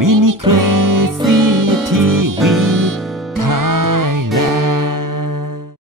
มินิครซี่ทีวีไทยแลนด์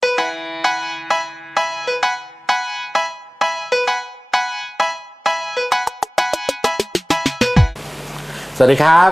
สวัสดีครับ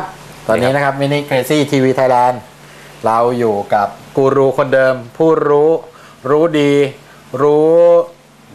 ตอนนี้นะครับมินิ Crazy TV Thailand เราอยู่กับกูรูคนเดิม ผู้รู้รู้ดี รู้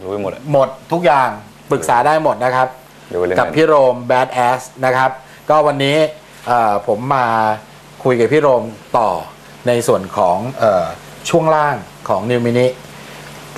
รู้ไปหมดอะ หมดทุกอย่างปรึกษาได้หมดนะครับรู้ไปเรื่องกับนั้นพี่โรม Bad Ass นะครับ ก็วันนี้เอ่อ ผมมาคุยกับพี่โรมต่อในส่วนของเออช่วงล่างของ New Mini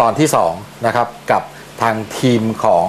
ตอนที่ 2 นะครับ กับทางทีมของ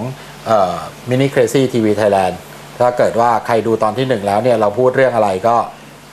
เอ่อ Mini Crazy TV Thailand ถ้าเกิดว่าใครดูตอนที่ 1 แล้วเนี่ย เราพูดเรื่องอะไรก็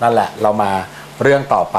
นั่นแหละเรามาเรื่องต่อไป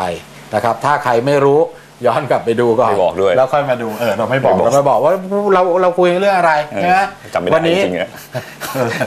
นะครับ ถ้าใครไม่รู้ย้อนกลับไปดูก่อนไม่บอกด้วยแล้วค่อยมาดูเออเราไม่บอกไม่บอกเราไม่บอกว่าเราเราคุยเรื่องอะไรเออใช่ไหมจำไม่ได้วันนี้จริงๆอะ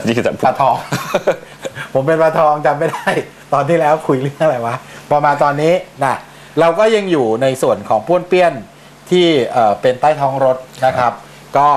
นี่คือจำปลาทอง ผมเป็นปลาทองจำไม่ได้ ตอนที่แล้วคุยเรื่องอะไรวะพอมาตอนนี้นะเราก็ยังอยู่ในส่วนของป้วนเปี้ยนที่เอ่อเป็นใต้ท้องรถนะครับ ก็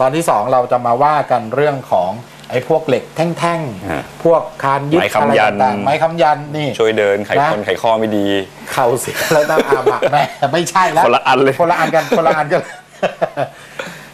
ตอนที่สองเราจะมาว่ากันเรื่องของไอ้พวกเหล็กแท่งฮะๆพวกคานยึดไม้อะไรค้ำยันต่างๆไม้คำยันนี่ ช่วยเดินไขนะคนไขข้อไม่ดี เข่าเสียแล้วนั่งอาบักแม่ไม่ใช่แล้วคนละอันเลยคนละอันกันคนละอันกัน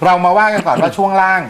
เรามาว่ากันก่อนว่าช่วงล่าง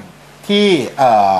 ที่เอ่อ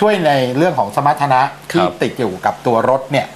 ช่วยในเรื่องของสมรรถนะที่ครับติดอยู่กับตัวรถเนี่ย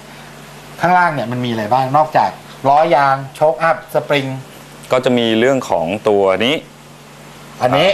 ข้างล่างเนี่ยมันมีอะไรบ้างนอกจากล้อยางโชคอัพสปริง ก็จะมีเรื่องของตัวนี้ อันนี้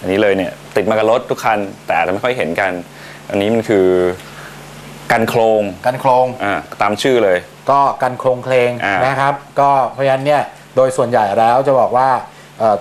อันนี้เลยเนี่ย ติดมากับรถทุกคัน แต่อาจจะไม่ค่อยเห็นกัน อันนี้มันคือกันโครงกันโครงอ่าตามชื่อเลย ก็กันโครงเคลงอ่านนะครับ ก็เพราะฉะนั้นเนี่ยโดยส่วนใหญ่แล้วจะบอกว่าเอ่อ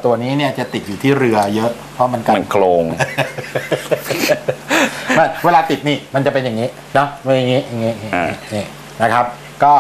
ตัวนี้เนี่ยจะติดอยู่ที่เรือเยอะ เพราะมันกันมันโครงไม่เวลาติดนี่มันจะเป็นอย่างนี้เนาะเป็นอย่างนี้อย่างนี้อย่างนี้อ่านี่นะครับ ก็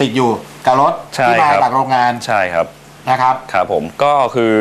ติดอยู่กับรถใช่ที่มาครับจากโรงงานใช่ครับนะครับครับผมก็คือ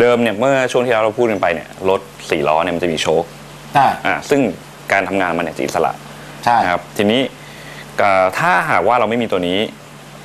เดิมเนี่ยเมื่อช่วงที่แล้วเราพูดกันไปเนี่ยรถสี่ล้อเนี่ยมันจะมีโชคอ่าอ่าซึ่งการทำงานมันเนี่ยจะอิสระใช่นะครับ ทีนี้เอ่อถ้าหากว่าเราไม่มีตัวนี้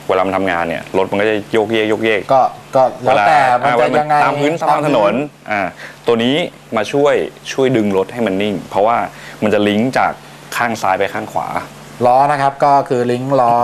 เวลามันทำงานเนี่ยรถมันก็จะโยกเยกโยกเยกก็ก็แล้วแต่มันอ่าจะเวลายังไงตามพื้นตามถนนอ่าตัวนี้มาช่วยช่วยดึงรถให้มันนิ่ง เพราะว่ามันจะลิงก์จากข้างซ้ายไปข้างขวา ล้อนะครับก็คือลิงก์ล้อ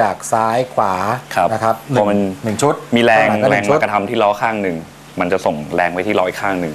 จากซ้ายขวาครับนะครับหพนึ่องมันหนึ่งชุด มีแรงข้าหลัก็หแรนึ่งชุมาดกระทำที่ล้อข้างหนึ่งมันจะส่งแรงไปที่ล้ออีกข้างหนึ่ง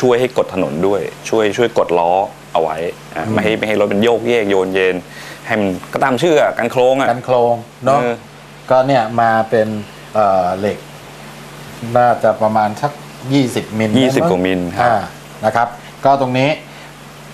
ช่วยให้กดถนนด้วย ช่วยช่วยกดล้อเอาไว้อะไม่ให้ไม่ให้รถมันโยกเยกโยนเย็น ให้มันก็ตามชื่ออะกันโครงอะกันโครงเนาะเออ ก็เนี่ยมาเป็นเอ่อเหล็ก น่าจะประมาณสัก 20 มิลยี่สิบได้มั้งกว่ามิลครับ อ่านะครับ ก็ตรงนี้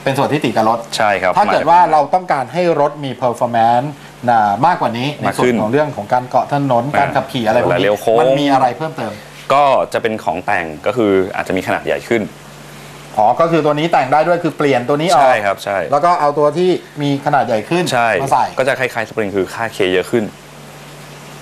เป็นส่วนที่ติดกับรถ ใช่ครับถ้าเกิดว่าเราต้องการให้รถมี performance นะมากกว่านี้ ในมากส่วขึ้นนของเรื่องของการเกาะถนนอ่าการขับขี่อะไรพวกเวลาเลี้นี้ยวโค้ง มันมีอะไรเพิ่มเติม ก็จะเป็นของแต่งก็คืออาจจะมีขนาดใหญ่ขึ้น อ๋อ ก็คือตัวนี้แต่งได้ด้วยคือเปลี่ยนตัวนี้ออกใช่ครับใช่ แล้วก็เอาตัวที่มีขนาดใหญ่ขึ้นใช่ มาใส่ ก็จะคล้ายๆสปริงคือค่าเคเยอะขึ้น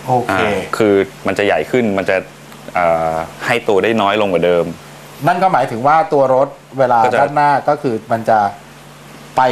โอเคอ่าคือมันจะใหญ่ขึ้นมันจะอ่าให้ตัวได้น้อยลงกว่าเดิม นั่นก็หมายถึงว่าตัวรถเวลาก็จะด้านหน้าก็คือมันจะไป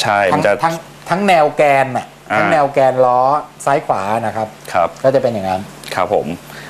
ใช่ทั้มังนจะทั้งทั้งแนวแกนน่ะอ่าทั้งแนวแกนล้อซ้ายขวานะครับครับก็จะเป็นอย่างนั้นครับผม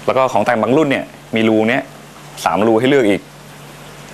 แล้วก็ของแต่งบางรุ่นเนี่ยมีรูเนี้ยสามรูให้เลือกอีก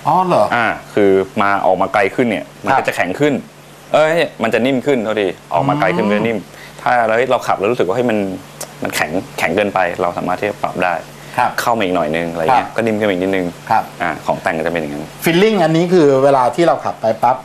อ๋อเหรออ่าคือมาออกมาไกลขึ้นเนี่ย มันครัก็บจะแข็งขึ้น เอ้ยมันจะนิ่มขึ้นเท่าทีออกมาไกลขึ้นอืมมันจะนิ่ม ถ้าเราเราขับแล้วรู้สึกว่าให้ยมัน มันแข็งแข็งเกินไป เราสามารถที่จะปรับได้ครับเข้ามาอีกหน่อยนึงอะไรเงี้ครัยบก็นิ่มขึ้นมาอีกนิดนึงครับอ่าของแต่งก็จะเป็นอย่างนั้นฟิลลิ่งอันนี้คือเวลาที่เราขับไปปั๊บ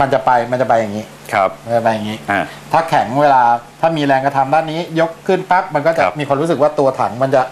มันจะไปมันจะไปอย่างนี้ครับมันจะไปอย่างนี้อ่าถ้าแข็งเวลาถ้ามีแรงกระทำด้านนี้ ยกขึ้นปั๊บมันก็จะครับมีความรู้สึกว่าตัวถังมันจะ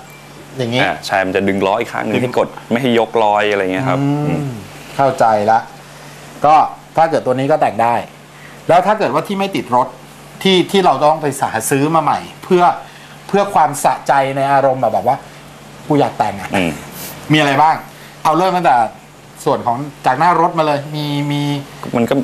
อย่างนี้อ่าใช่มันจะดึงล้ออีกข้างหนึดึงงให้กดไม่ให้ยกลอยอะไรเงี้ยครับอือืมมเข้าใจละก็ถ้าเกิดตัวนี้ก็แต่งได้ แล้วถ้าเกิดว่าที่ไม่ติดรถ ที่ที่เราต้องไปสาซื้อมาใหม่ เพื่อเพื่อความสะใจในอารมณ์แบบแบบว่ากูอยากแต่งอะอืม มีอะไรบ้าง เอาเริ่มตั้งแต่ส่วนของจากหน้ารถมาเลย มีมีมันก็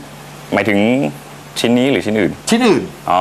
หมายถึงชิ้นนี้หรือชิ้นอื่น ชิ้นอื่น อ๋อ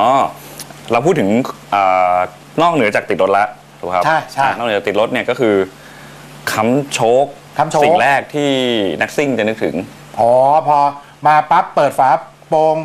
เราพูดถึงอานอกเหนือจากติดรถละถูกครับใช่ใช่อ่านอกเหนือจากติดรถเนี่ยก็คือค้ำโชคค้ำโชค สิ่งแรกที่นักซิ่งจะนึกถึง อ๋อพอมาปั๊บเปิดฝาโปรง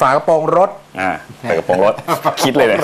ฝากระโปรงรถ อ่าเปิดกระโปรงรถ คิดเลยเนี่ย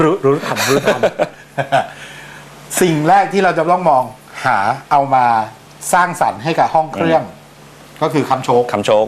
รู้รู้ทันรู้ทันสิ่งแรกที่เราจะต้องมองหาเอามาสร้างสรรค์ให้กับห้องเครื่อง ก็คือคำโชกคำโชค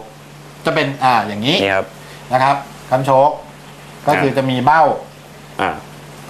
จะเป็นอ่าอย่างนี้นี่ครับ นะครับค้ำโชคก็คือครับจะมีเบ้า อ่า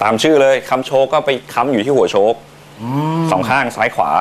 ตามชื่อเลยค้ำโชคก็ไปค้ำอยู่ที่หัวโชคอืมสองข้างซ้ายขวา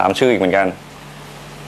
ตามชื่ออีกเหมือนกัน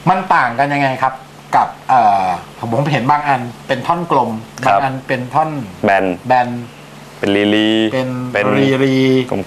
มันต่างกันยังไงครับ กับเอ่อ ผมผมเห็นบางอันเป็นท่อนกลมครับบางอันเป็นท่อนแบนแบนเป็นลีลีเป็นเป็นรีรี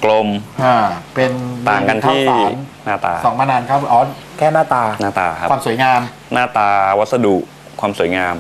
กลมอ่าเป็นๆต่างกันที่ข้าวสารหน้าตาสองมานานครับอ๋อแค่หน้าตาหน้าตาครับความสวยงาม หน้าตาวัสดุความสวยงาม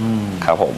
อืมครับผม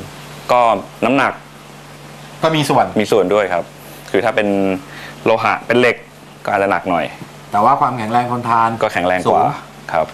ก็น้ำหนัก ก็มีส่วนมีส่วนด้วยครับ คือถ้าเป็นโลหะเป็นเหล็กก็อาจจะหนักหน่อย แต่ว่าความแข็งแรงทนทานก็แข็งแรงสูกว่าครับ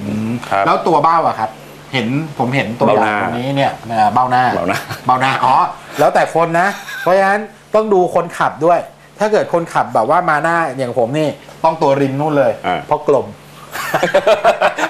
อืมครับแล้วตัวเบ้าอะครับ เห็นผมเห็นตัวอย่าเบ้าหน้างตรงนี้เนี่ยเอ่อเบ้าหน้าเบาหน้าเบาหน้าอ๋อแล้วแต่คนนะ เพราะฉะนั้นต้องดูคนขับด้วย ถ้าเกิดคนขับแบบว่ามาหน้าอย่างผมนี่ต้องตัวริมนู่นเลยอ่าเพราะกลม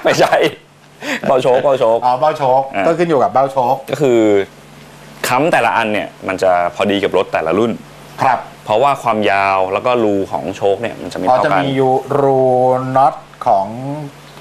ไม่ใช่เบาโชกเบาโชกอ๋อเบ้าโชคอ่าก็ขึ้นอยู่กับเบ้าโชคก็คือค้ำแต่ละอันเนี่ยมันจะพอดีกับรถแต่ละรุ่นครับ เพราะว่าความยาวแล้วก็รูของโชคเนี่ยมันจะไม่อ๋อเท่าจะกันมีอยู่รูน็อตของ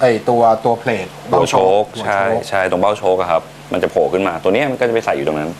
ไอตัวตัวเพลทหัวโชคหัวใช่โชคใช่ตรงเบ้าโชกอะครับ มันจะโผล่ขึ้นมาตัวเนี้ยมันก็จะไปใส่อยู่ตรงนั้น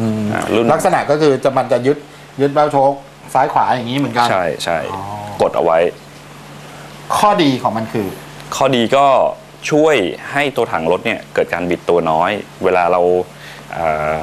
อืมอ่ารุ่นลักษณะก็คือจะมันจะยึดยึดเบ้าโชคซ้ายขวาอย่างนี้เหมือนกัน ใช่ใช่อ๋อ กดเอาไว้ ข้อดีของมันคือ ข้อดีก็ช่วยให้ตัวถังรถเนี่ยเกิดการบิดตัวน้อย เวลาเราเอ่อ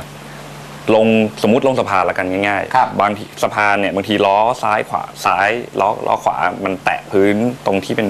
ลงสมมติลงสะพานละกันง่ายครับ บางทีสะพานเนี่ยบางทีล้อซ้ายขวาซ้ายล้อล้อขวามันแตะพื้นตรงที่เป็น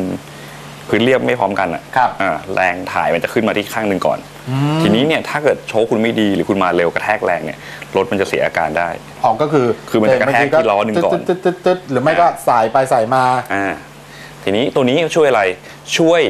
พื้นเรียบไม่พร้อมกันอะครับอ่าแรงถ่ายมันจะขึ้นมาที่ข้างหนึ่งก่อนอืมทีนี้เนี่ยถ้าเกิดโชคคุณไม่ดีหรือคุณมาเร็วกระแทกแรงเนี่ยรถมันจะเสียอาการได้ ออกก็คือคือมันจะกระแทกที่ล้อหนึ่งก่อนตึ๊ดตึ๊ดตึ๊ดตึ๊ดหรือไม่ก็สายไปสายมาอ่าทีนี้ตัวนี้ช่วยอะไรช่วย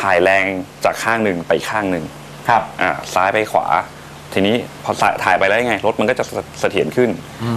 ถ่ายแรงจากข้างหนึ่งไปอีกข้างหนึ่งครับอ่าซ้ายไปขวา ทีนี้พอสายถ่ายไปแล้วยังไงรถมันก็จะเสเสถียรขึ้น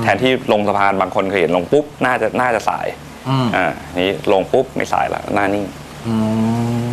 แทนที่ลงสะพานบางคนเคยเห็นลงปุ๊บน่าจะน่าจะสายอืมอ่านี้ลงปุ๊บไม่สายละหน้านิ่ง อื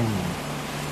ม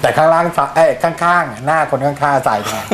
แต่ข้างล่างสายเอ้ยข้างๆหน้าคนข้างๆสายแทน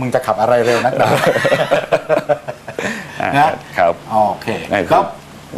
มึงจะขับอะไรเร็วนักหนา อ่านะ ครับโอเคนั่นคือแล้ว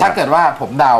ถ้าเกิดว่าผมเดา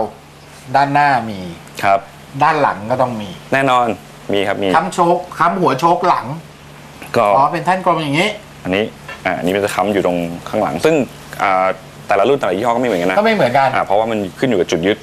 ด้านหน้ามี ครับ ด้านหลังก็ต้องมีแน่นอนมีครับมีค้ำโชกค้ำหัวโชกหลังก็ อ๋อเป็นแท่นกลมอย่างนี้ อันนี้อ่าอันนี้มันจะค้ำอยู่ตรงข้างหลัง ซึ่งอ่าแต่ละรุ่นแต่ละยี่ห้อก็ไม่เหมือนกันนะก็ไม่เหมือนกัน อ่าเพราะว่ามันขึ้นอยู่กับจุดยึด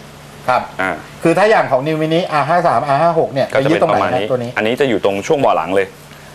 ครับ อ่าคือถ้าอย่างของนิวมินิ R53 R56 เนี่ยก็จะยึดเป็นตรงปไหนระมาณนะนี้ ตัวนี้ อันนี้จะอยู่ตรงช่วงเบาะหลังเลย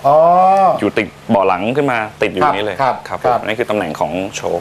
อ๋อ อยู่ติดเบาะหลังขึ้นมาติดอยู่คตรับรงนี้เลยครับครับครับผมอันนี้คือตำแหน่งของโชค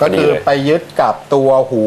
ก็คือพอดีเลยไปยึดกับตัวหู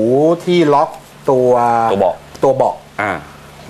ที่ล็อกตัวตัวเบาะ ตัวเบาะอ่า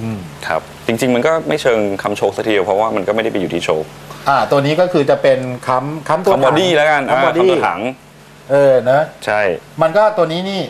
อืมครับ จริง ๆ มันก็ไม่เชิงคำโชคสักทีเดียวเพราะว่ามันก็ไม่ได้ไปอยู่ที่โชคอ่า ตัวนี้ก็คือจะเป็นค้ำค้ำตัวคำบอดี้แล้วกันค้ำบออ่าดี้คำตัวถัง เออเนอะ ใช่ มันก็ตัวนี้นี่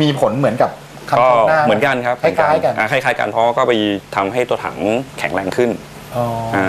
มีผลเหมือนกับ ก็คำโชกหน้าเหมือนกันครับคล้ายๆกันอ่าคล้ายๆกันเพราะว่าก็ไปทำให้ตัวถังแข็งแรงขึ้นอ๋ออา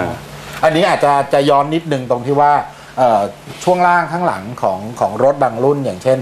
อันนี้อาจจะจะย้อนนิดนึงตรงที่ว่าเอ่อช่วงล่างข้างหลังของของรถบางรุ่น อย่างเช่น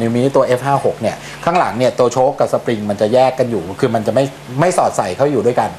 นิวมิตัว F56 เนี่ยข้างหลังเนี่ยตัวโชคกับสปริงมันจะแยกกันอยู่ คือมันจะไม่ไม่สอดใส่เข้าอยู่ด้วยกัน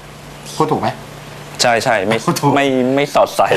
พูดถูกไหม ใช่ใช่ไม่พูดถูก ไม่ไม่สอดใส่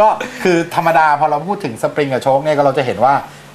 ก็คือธรรมดาพอเราพูดถึงสปริงกับโชคเนี่ยก็เราจะเห็นว่า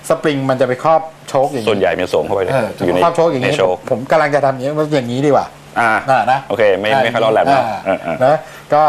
สปริงมันจะไปครอบโชคอย่างส่วนใหญ่มันสวมเข้าไปเลยเอออยู่ในครอบโชคอย่างในนี้โชผมคผมกำลังจะทำอย่างนี้มันอย่างนี้ดีกว่า อ่าน่ะนะโอเคไม่ไม่ค่อยร้อนแหลมเนอะอ่าเออเออ นะก็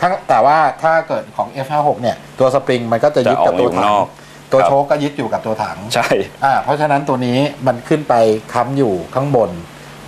ข้างแต่ว่าถ้าเกิดของ F56 เนี่ย ตัวสปริงมันก็จะยึดกับตัวจะออกมาอยู่ถัข้างนอกตัวครับ โชคก็ยึดอยู่กับตัวถังใช่ อ่าเพราะฉะนั้นตัวนี้มันขึ้นไปค้ำอยู่ข้างบน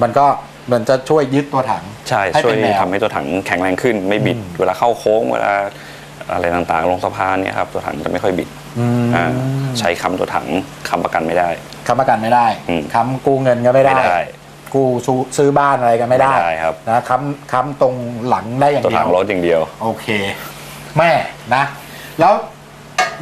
มันก็มันจะช่วยยึดตัวถังใช่ ให้ช่วยเป็นแนว ทำให้ตัวถังแข็งแรงขึ้น ไม่บิดอืมเวลาเข้าโค้งเวลาอะไรต่างๆ ลงสะพานเนี่ยครับ ตัวถังจะไม่ค่อยบิด อืมอ่าใช้ค้ำตัวถังค้ำประกันไม่ได้ ค้ำประกันไม่ได้อืม ค้ำกู้เงินก็ไม่ได้ ไม่ได้ กู้ซื้อซื้อบ้านอะไรกันไม่ได้ไม่ได้ครับ นะค้ำค้ำตรงหลังได้อย่างตัวเดียถังวรถอย่างเดียว โอเค แม่นะ แล้ว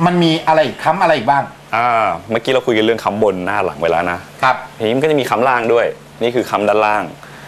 มันมีอะไรอีกค้ำอะไรอีกบ้างอ่า เมื่อกี้เราคุยกันเรื่องค้ำบนหน้าหลังไปแล้วนะครับทีนี้มันก็จะมีค้ำล่างด้วย นี่คือค้ำด้านล่าง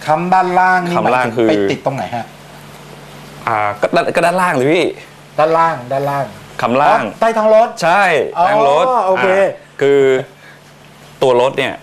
ค้ำด้านล่างนี่ค้ำล่างหมยถึคือ ไปติดตรงไหนฮะ อ่าก็ด้านก็ด้านล่างเลยพี่ ด้านล่างด้านล่าง ค้ำล่างอ๋อใต้ท้องรถ ใช่อ๋อล่างรถโอเคาคือตัวรถเนี่ย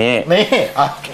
นี่ นี่โอเค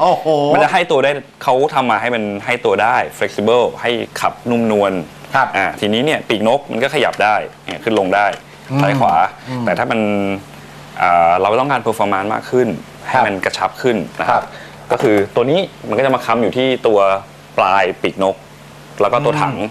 โอ้โห มันจะให้ตัวได้เขาทำมาให้มันให้ตัวได้ flexible ให้ขับนุ่มนวลครับอ่าทีนี้เนี่ยปีกนกมันก็ขยับได้เนี่ยขึ้นลงได้อืมซ้ายขวาอืมแต่ถ้ามันอ่าเราต้องการ performance มากขึ้น ให้ครับมันกระชับขึ้นนะคครัรับ บ ก็คือตัวนี้มันก็จะมาค้ำอยู่ที่ตัวปลายปีกนก แล้วก็ตัวถังอ่า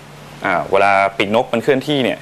เวลาปีกนกมันเคลื่อนที่เนี่ย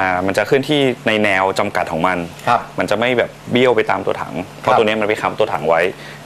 อ่ามันจะเคลื่อนที่ในแนวจำกัดของมันครับมันจะไม่แบบเบี้ยวไปตามตัวถัง เพครัราะบตัวเนี้ยมันไปค้ำตัวถังไว้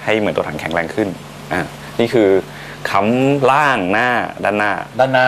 ให้เหมือนตัวถังแข็งแรงขึ้นอ่านี่คือค้ำล่างหน้าด้านหน้า ด้านหน้า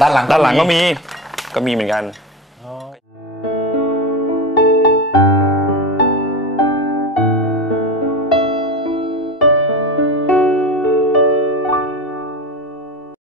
ด้านหลังด้านหลังก็มี ก็มีเหมือนกัน